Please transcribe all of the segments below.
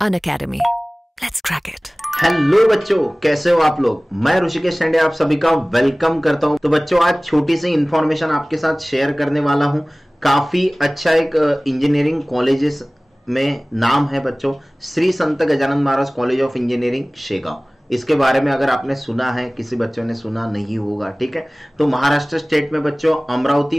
An academy let's crack it hello बच्चों। कैसे हो आप लोग? मैं ऋषिकेश शेंडे आप सभी का वेलकम करता हूँ। तो बच्चों, आज छोटी सी इंफॉर्मेशन आपके साथ शेयर करने वाला हूँ। काफ़ी अच्छा एक इंजीनियरिंग कॉलेजेस में नाम है बच्चों। Shri Sant Gajanand Maharaj college of engineering Shegaon. इसके बारे में अगर आपने सुना है, किसी बच्चों ने सुना नहीं होगा, ठीक है? तो महाराष्ट्र स्टेट में बच्चों, अमरावती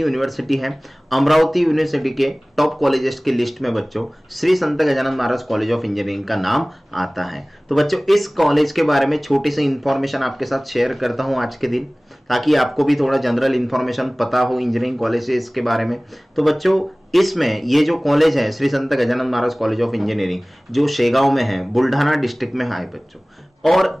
यूनिवर्सिटी है। अमरावती यूनिवर्सिटी के टॉप कॉलेजेस की लिस्ट में बच्चों, Shri Sant Gajanand Maharaj college of engineering का नाम आता है। तो बच्चों, इस कॉलेज के बारे में छोटी सी इंफॉर्मेशन आपके साथ शेयर करता हूँ आज के दिन, ताकि आपको भी थोड़ा जनरल इंफॉर्मेशन पता हो इंजीनियरिंग कॉलेज के बारे में। तो बच्चों, इसमें ये जो कॉलेज है, Shri Sant Gajanand Maharaj college of engineering, जो शेगांव में है बुल्ढाना डिस्ट्रिक्ट में है बच्चों। और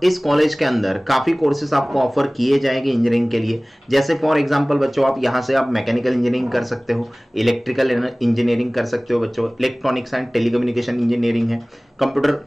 इस कॉलेज के अंदर काफ़ी कोर्सेज आपको ऑफ़र किए जाएँगे इंजीनियरिंग के लिए। जैसे फॉर एग्जांपल बच्चों, आप यहाँ से आप मैकेनिकल इंजीनियरिंग कर सकते हो इलेक्ट्रिकल इंजीनियरिंग कर सकते हो बच्चों। इलेक्ट्रॉनिक्स एंड टेलीकम्युनिकेशन इंजीनियरिंग है कंप्यूटर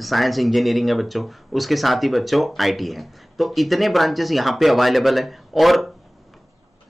साइंस इंजीनियरिंग है बच्चों। उसके साथ ही बच्चों आईटी है। तो इतने ब्रांचेस यहाँ पे अवेलेबल है और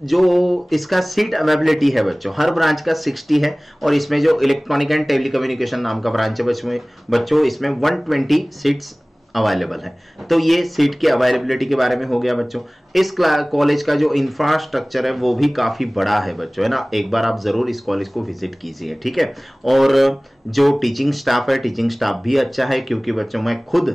जो इसका सीट अवेबिलिटी है बच्चों, हर ब्रांच का 60 है और इसमें जो इलेक्ट्रॉनिक एंड टेलीकम्युनिकेशन नाम का ब्रांच है बच्चों बच्चों, इसमें 120 सीट्स अवेलेबल है। तो ये सीट की अवेलेबिलिटी के बारे में हो गया बच्चों। इस कॉलेज का जो इंफ्रास्ट्रक्चर है, वो भी काफ़ी बड़ा है बच्चों, है ना? एक बार आप ज़रूर इस कॉलेज को विज़िट कीजिए, ठीक है? और जो टीचिंग स्टाफ है टीचिंग स्टाफ भी अच्छा है, क्योंकि बच्चों, मैं खुद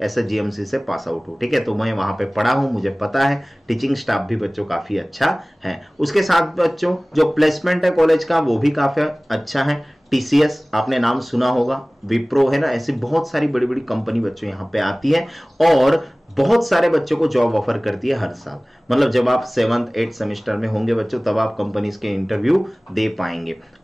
एस जीएमसी से पास आउट हूँ, ठीक है? तो मैं वहाँ पे पढ़ा हूँ, मुझे पता है टीचिंग स्टाफ भी बच्चों काफ़ी अच्छा है। उसके साथ बच्चों, जो प्लेसमेंट है कॉलेज का, वो भी काफ़ी अच्छा है। टीसीएस आपने नाम सुना होगा विप्रो है ना, ऐसी बहुत सारी बड़ी बड़ी कंपनी बच्चों यहाँ पे आती है और बहुत सारे बच्चों को जॉब ऑफ़र करती है हर साल। मतलब जब आप सेवंथ एट सेमेस्टर में होंगे बच्चों, तब आप कंपनीज़ के इंटरव्यू दे पाएँगे।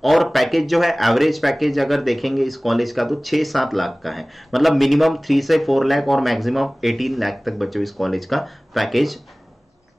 और पैकेज जो है एवरेज पैकेज अगर देखेंगे इस कॉलेज का तो छह सात लाख का है। मतलब मिनिमम थ्री से फोर लाख और मैक्सिमम एटीन लाख तक बच्चों इस कॉलेज का पैकेज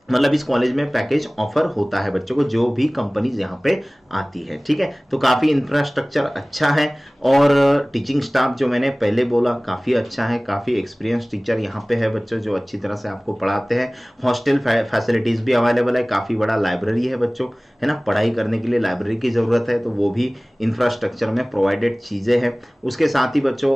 मतलब इस कॉलेज में पैकेज ऑफ़र होता है बच्चों को, जो भी कंपनीज़ यहाँ पे आती है, ठीक है? तो काफ़ी इंफ्रास्ट्रक्चर अच्छा है और टीचिंग स्टाफ जो मैंने पहले बोला, काफ़ी अच्छा है, काफ़ी एक्सपीरियंस टीचर यहाँ पे है बच्चों, जो अच्छी तरह से आपको पढ़ाते हैं। हॉस्टल फैसिलिटीज़ भी अवेलेबल है, काफ़ी बड़ा लाइब्रेरी है बच्चों, है ना? पढ़ाई करने के लिए लाइब्रेरी की ज़रूरत है तो वो भी इंफ्रास्ट्रक्चर में प्रोवाइडेड चीज़ें हैं। उसके साथ ही बच्चों,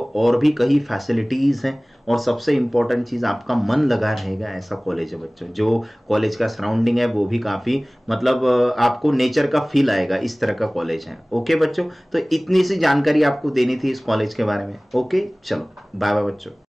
और भी कई फैसिलिटीज़ हैं और सबसे इंपॉर्टेंट चीज़ आपका मन लगा रहेगा ऐसा कॉलेज है बच्चों। जो कॉलेज का सराउंडिंग है, वो भी काफ़ी मतलब आपको नेचर का फील आएगा, इस तरह का कॉलेज है। ओके बच्चों? तो इतनी सी जानकारी आपको देनी थी इस कॉलेज के बारे में। ओके चलो बाय बाय बच्चों।